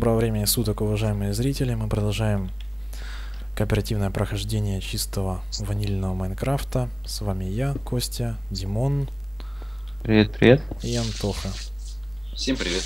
Доброго времени суток, уважаемые зрители. Мы продолжаем кооперативное прохождение чистого ванильного Майнкрафта. С вами я, Костя, Димон Привет, привет. и Антоха. Всем привет.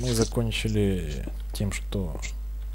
Мы закончили тем, что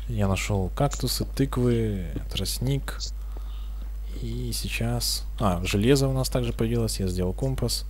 я нашел кактусы, тыквы, тростник. И сейчас... А, железо у нас также появилось, я сделал компас.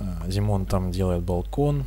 А, Димон там делает балкон.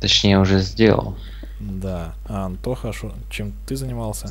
Точнее, уже сделал. Да. А Антоха, шо- чем ты занимался?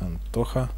Антоха.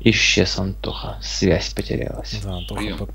Исчез Антоха. Связь потерялась. Да, Антоха. По-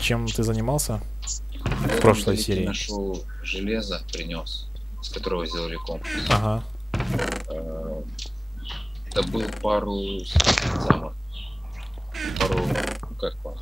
чем ты занимался? В прошлой серии. Нашел железо, принес, из которого сделали компас. Ага. Э, Добыл пару самых, пару, как пару,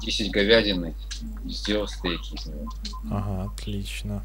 10 говядины, сделал стейки. Ага, отлично.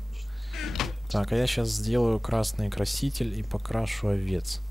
Так, а я сейчас сделаю красный краситель и покрашу овец.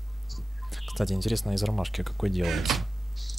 Кстати, интересно, из ромашки какой делается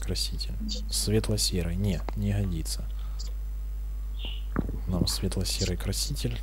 краситель? Светло-серый. Не, не годится. Нам светло-серый краситель.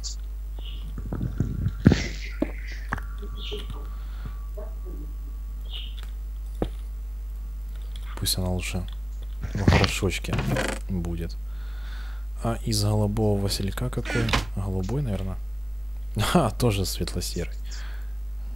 Пусть она лучше в горшочке будет. А из голубого василька какой? Голубой, наверное. А, тоже светло-серый.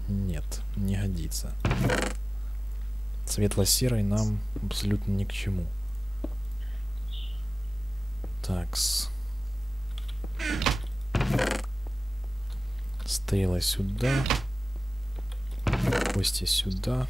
Нет, не годится. Светло-серый нам абсолютно ни к чему. Такс. Стрела сюда. Кости сюда.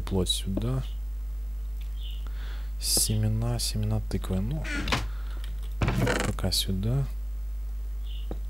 Гнилую плоть сюда. Семена, семена тыквы. Ну, пока сюда.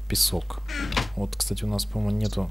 Песок. Вот, кстати, у нас, по-моему, нету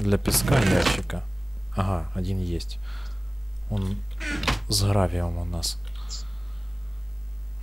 для песка ящика. Ага, один есть. Он с гравием у нас.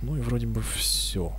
Ну и вроде бы все.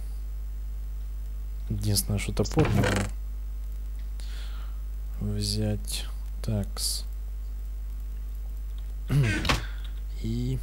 Единственное, что топор можно взять. Такс. И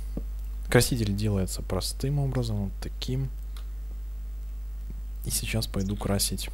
краситель делается простым образом, вот таким. И сейчас пойду красить.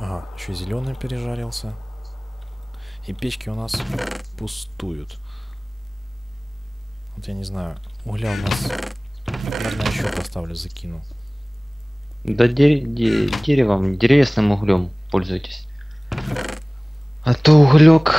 Ага, еще зеленый пережарился. И печки у нас пустуют. Вот я не знаю, угля у нас, наверное, еще поставлю, закину. Да де- де- деревом, древесным углем пользуйтесь. А то углек.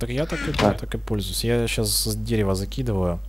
Так я так и, А. так и пользуюсь. Я сейчас с дерева закидываю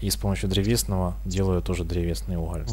и с помощью древесного делаю тоже древесный уголь.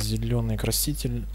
Зеленый краситель.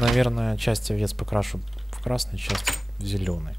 Наверное, часть овец покрашу в красный, часть в зеленый.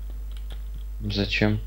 Зачем?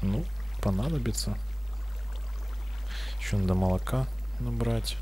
Ну, понадобится. Еще надо молока набрать.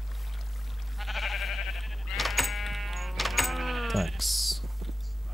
Такс.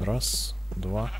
Раз, два,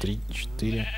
три, четыре.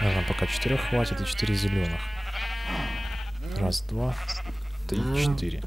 Наверное, пока четырех хватит и четыре зеленых. Раз, два, три, четыре.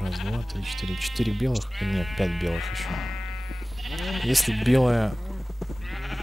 Раз, два, три, четыре. Четыре белых. Нет, пять белых еще. Если белая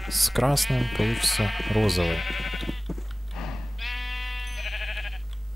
с красным, получится розовый.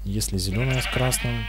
Если зеленая с красным,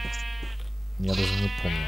я даже не помню,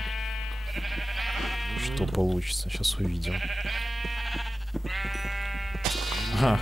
что получится. Сейчас увидим. А,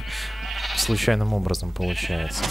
случайным образом получается.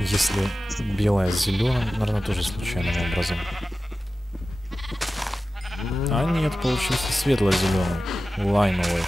Если белая с зеленым, наверное, тоже случайным образом. А нет, получился светло-зеленый, лаймовый.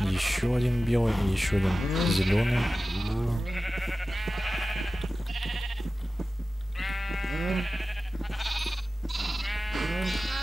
Еще один белый еще один зеленый.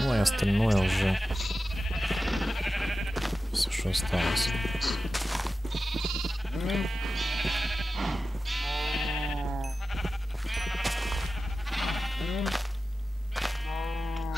Ну и остальное уже осталось.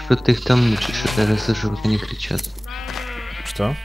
Что ты их там мучаешь? Я даже слышу, как они кричат. Что?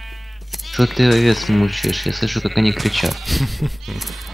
Что ты овец мучаешь? Я слышу, как они кричат.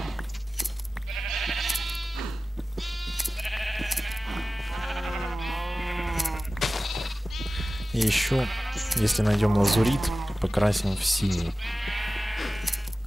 И еще, если найдем лазурит, покрасим в синий.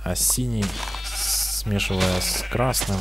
А синий, смешивая с красным,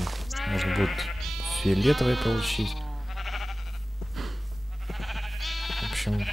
можно будет фиолетовый получить. В общем,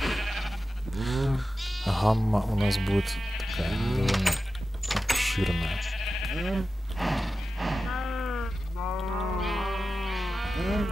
гамма у нас будет такая довольно обширная.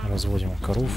Разводим коров.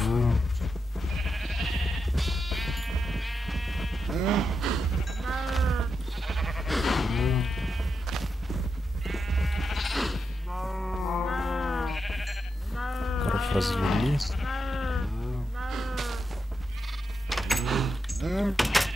Коров развели.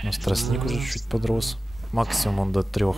У нас тростник уже чуть подрос. Максимум он до трех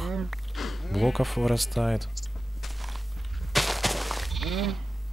блоков вырастает.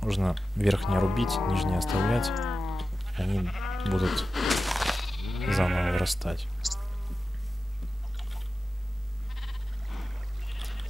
Нужно верхнее рубить, нижнее оставлять. Они будут заново вырастать.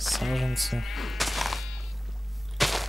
Саженцы.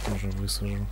Тоже высажу.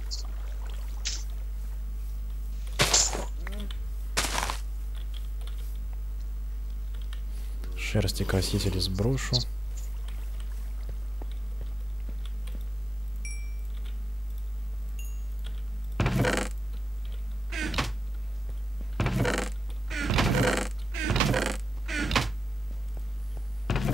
Шерсти красители сброшу.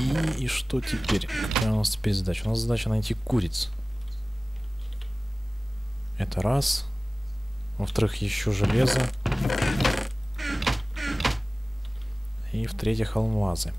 И, и что теперь? Какая у нас теперь задача? У нас задача найти куриц. Это раз. Во-вторых, еще железо. И в-третьих, алмазы.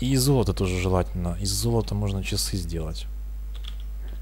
И золото тоже желательно. Из золота можно часы сделать.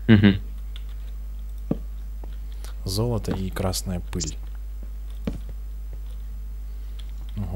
Мгм. Золото и красная пыль.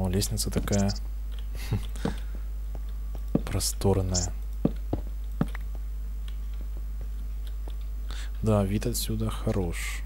Лестница такая просторная. Да, вид отсюда хорош.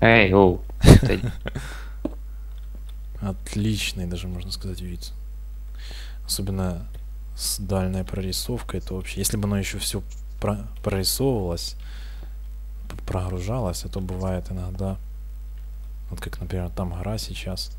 Эй, оу. Отличный даже, можно сказать, вид. Особенно с дальней прорисовкой, это вообще... Если бы оно еще все прорисовывалось, п- прогружалось, а то бывает иногда... Вот как, например, там гора сейчас.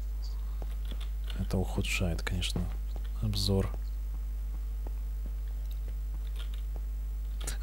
Это ухудшает, конечно, обзор.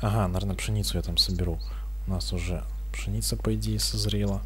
Ага, наверное, пшеницу я там соберу. У нас уже пшеница, по идее, созрела.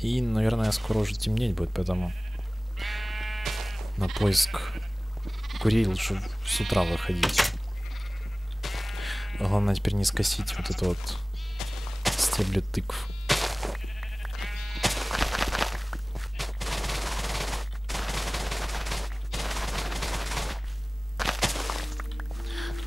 И, наверное, скоро уже темнеть будет, поэтому на поиск курей лучше с утра выходить. Главное теперь не скосить вот это вот стебли тыкв.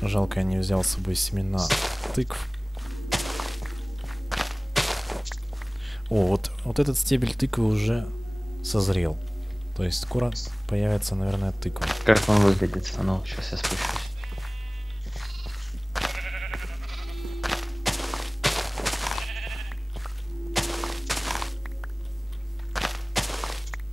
Жалко, я не взял с собой семена тыкв. О, вот, вот этот стебель тыквы уже созрел. То есть скоро появится, наверное, тыква. Как он выглядит? А ну, сейчас я спущусь.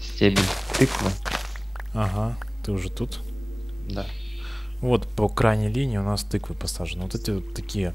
Стебель тыквы. Ага, ты уже тут. Да. Вот по крайней линии у нас тыквы посажены. Вот эти вот такие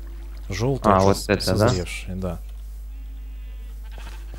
желтые, А, вот это, да? созревшие, да.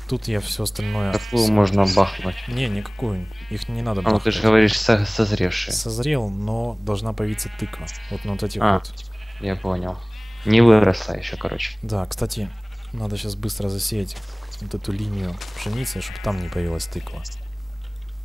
Тут я все остальное... Какую можно бахнуть? Не, никакую. Их не надо А, ну ты же говоришь со- созревшие. Созрел, но должна появиться тыква. Вот на вот этих А. вот. Я понял. Не выросла еще, короче. Да, кстати, надо сейчас быстро засеять вот эту линию пшеницы, чтобы там не появилась тыква.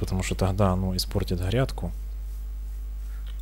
Потому что тогда оно испортит грядку.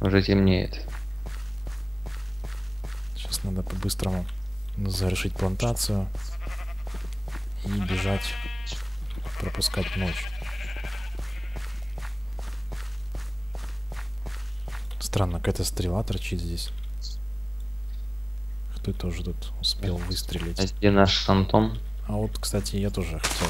Уже темнеет. Сейчас надо по-быстрому завершить плантацию и бежать пропускать ночь. Странно, какая-то стрела торчит здесь. Кто это уже тут успел А выстрелить? где наш Антон? А вот, кстати, я тоже хотел.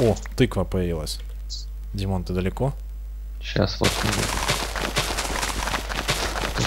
О, тыква появилась. Димон, ты далеко? Сейчас вот. Тут.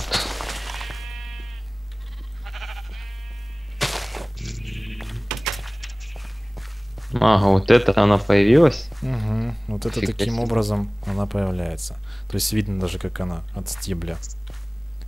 Ага, вот это она появилась? Угу. Вот это Фига таким себе. образом она появляется. То есть видно даже, как она от стебля.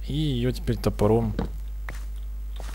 И ее теперь топором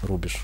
рубишь.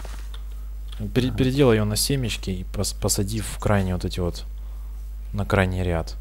Пере- переделай ее на семечки и пос- посадив в крайне вот эти вот на крайний ряд.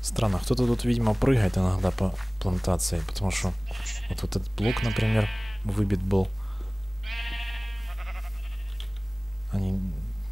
Странно, кто-то тут, видимо, прыгает иногда по плантации, потому что вот, вот этот блок, например, выбит был. Они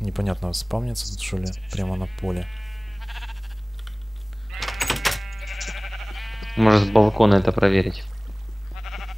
непонятно спавнятся тут, что ли, прямо на поле. Может с балкона это проверить.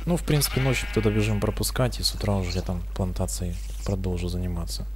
Ну, в принципе, ночью туда бежим пропускать, и с утра уже я там плантацией продолжу заниматься.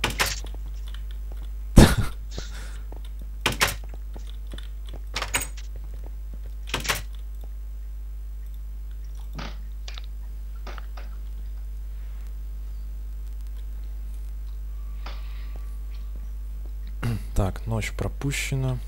Так, ночь пропущена.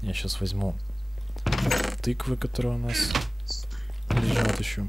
Я сейчас возьму тыквы, которые у нас лежат еще.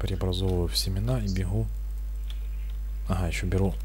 Преобразовываю в семена и бегу. Ага, еще беру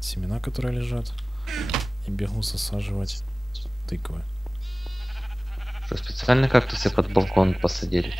семена, которые лежат. И бегу засаживать тыквы. Что, специально кактусы под балкон посадили?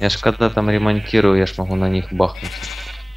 Я ж когда там ремонтирую, я ж могу на них бахнуть.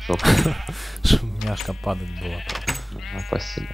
Мягко падать было. Ага, Спасибо.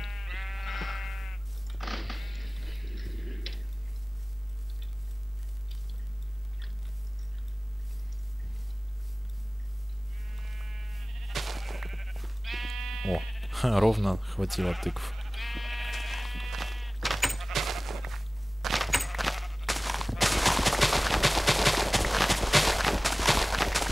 О, ровно хватило тыкв.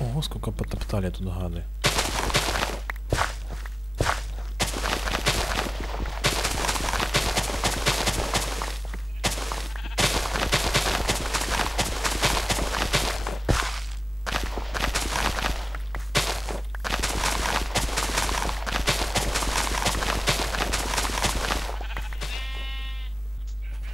Ого, сколько потоптали тут гады.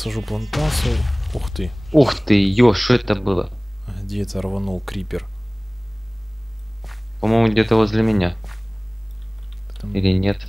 Засажу плантацию. Ух ты, Ух ты, ё, что это было? где это рванул крипер? По-моему, где-то возле меня. Там- Или нет?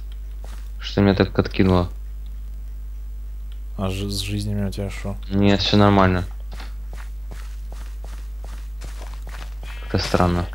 Что меня так откинуло? А с жизнями у тебя что? Нет, все нормально. Как-то странно.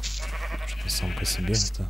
Что сам по себе это?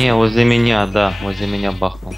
Не, возле меня, да, возле меня бахнул.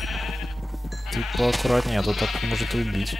Ты поаккуратнее, а то так может и убить.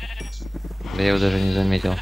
Да я его даже не заметил.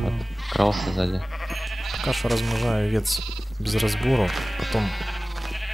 Вот, крался сзади. Что размножаю овец без разбору, потом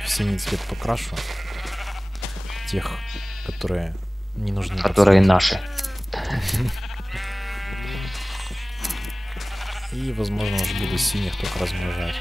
в синий цвет покрашу тех, которые не нужны. Которые наши. И, возможно, уже буду синих только размножать.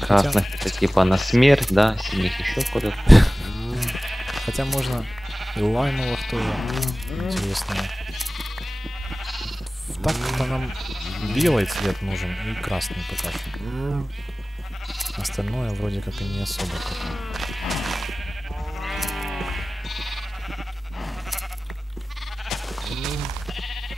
Красных это типа на смерть, да, синих еще куда-то. Хотя можно и лаймовых тоже. Интересно. Так-то нам белый цвет нужен и красный пока что. Остальное вроде как и не особо.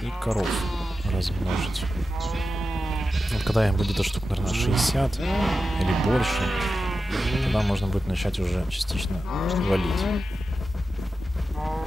И коров размножить. Вот когда их будет где-то штук, наверное, 60 или больше, тогда можно будет начать уже частично валить.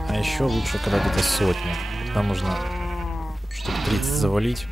А еще лучше, когда где-то сотня. Тогда можно штук 30 завалить,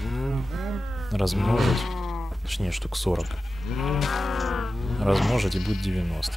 размножить, точнее штук 40. Размножить и будет 90.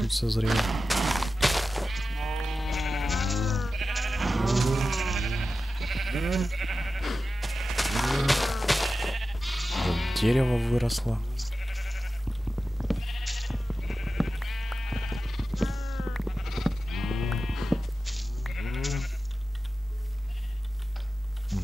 Чуть-чуть созрел. Вот дерево выросло.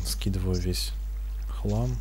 Скидываю весь хлам.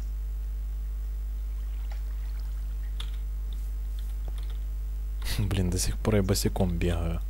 Блин, до сих пор я босиком бегаю.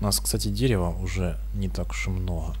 У нас, кстати, дерева уже не так уж и много.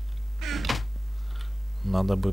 Надо бы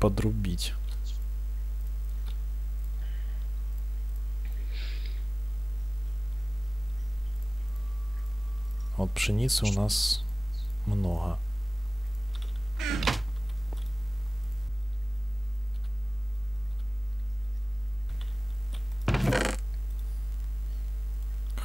подрубить. Вот пшеницы у нас много.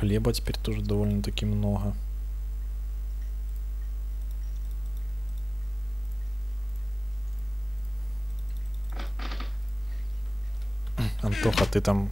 Хлеба теперь тоже довольно-таки много. Антоха, ты там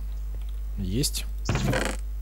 есть?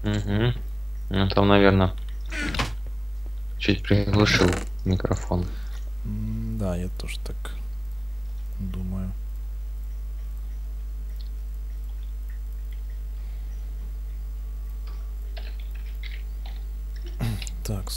Угу. Ну там, наверное, чуть приглушил микрофон. Да, я тоже так думаю. Так.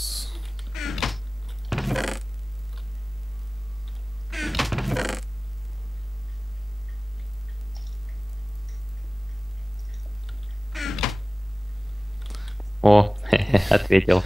О, ответил.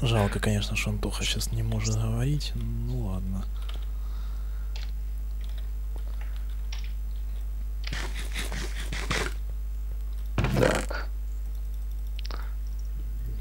Жалко, конечно, что Антоха сейчас не может говорить. Ну ладно.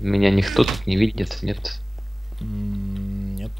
Меня никто тут не видит, нет? Нет.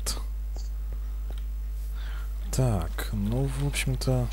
Так, ну, в общем-то,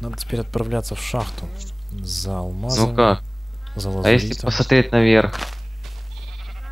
надо теперь отправляться в шахту за алмазом. Ну-ка, за а если посмотреть наверх?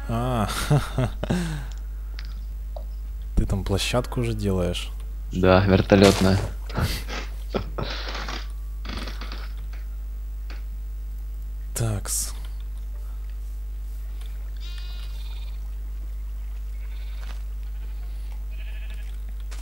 А, Ты там площадку уже делаешь? Да, вертолетная. Такс.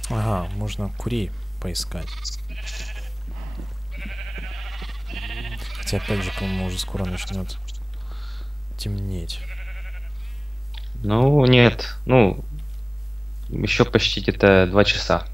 Ага, можно курей поискать. Хотя, опять же, по-моему, уже скоро начнет темнеть. Ну, нет. Ну, еще почти где-то два часа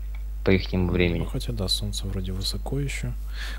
по ихнему Ну, времени. хотя да, солнце вроде высоко еще.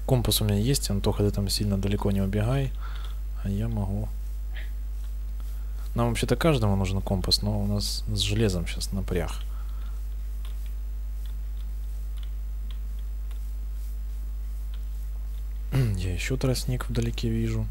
Компас у меня есть, Антоха, ты там сильно далеко не убегай. А я могу. Нам вообще-то каждому нужен компас, но у нас с железом сейчас напряг. Я еще тростник вдалеке вижу.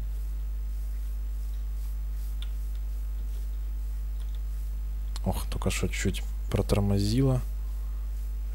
Ох, только что чуть протормозило.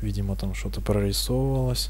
Видимо, там что-то прорисовывалось.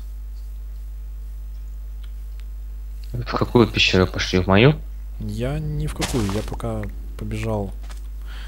В какую пещеру пошли? В мою? Я ни в какую, я пока побежал.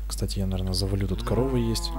Кстати, я, наверное, завалю, тут коровы есть.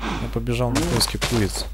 Я побежал на поиски куриц.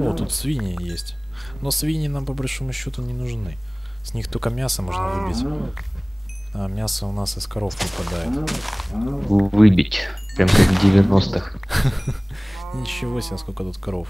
О, тут свиньи есть. Но свиньи нам по большому счету не нужны. С них только мясо можно выбить. А мясо у нас из коров выпадает. Выбить. Прям как в 90-х. Ничего себе, сколько тут коров.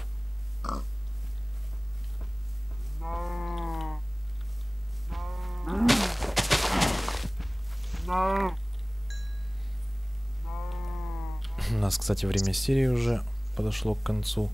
У нас, кстати, время серии уже подошло к концу.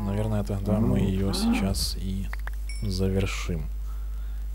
Наверное, тогда мы ее сейчас и завершим.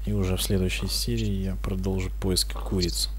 И уже в следующей серии я продолжу поиск куриц.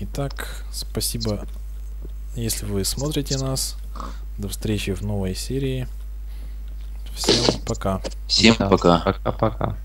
Итак, спасибо, если вы смотрите нас. До встречи в новой серии. Всем пока. Всем пока. Пока-пока.